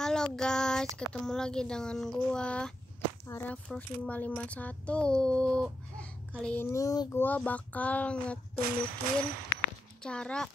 Halo guys, ketemu lagi dengan gua Arafros 551 Kali ini gua bakal ngetunjukin cara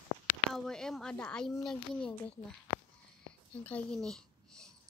AWM ada aimnya gini ya guys Nah, yang kayak gini.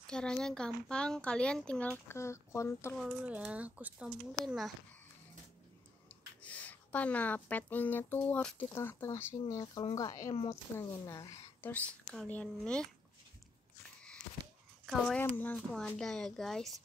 Caranya gampang, kalian tinggal ke kontrol ya Custom mungkin nah. Apa nah pet nya tuh harus di tengah-tengah sini ya kalau nggak emot lagi nah. Terus kalian nih KWM langsung ada ya guys.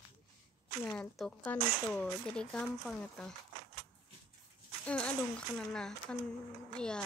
Nah tuh kan tuh jadi gampang itu. Ya, eh, aduh nggak kena. Nah kan ya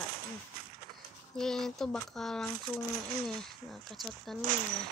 jadi ini tuh bakal langsung ini nah kecotkan ini ya.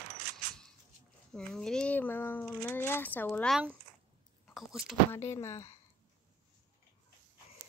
nah, jadi memang benar ya saya ulang. Aku custom ada nah.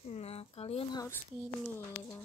Nah kalian harus gini gitu.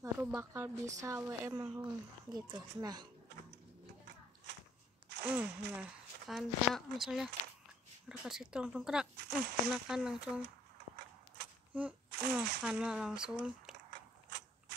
baru bakal bisa WM langsung gitu. Nah hmm, nah kan misalnya mereka situ langsung kena hmm, kena kan langsung. Hmm, nah kena langsung.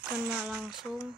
Kena langsung.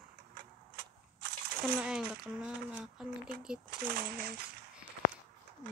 Kena eh enggak kena nah kan jadi gitu ya guys.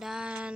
Dan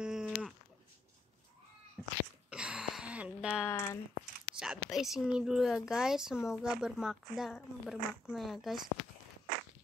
dan sampai sini dulu ya guys. Semoga bermakna bermakna ya guys.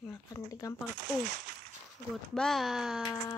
Nah kan jadi gampang. Uh goodbye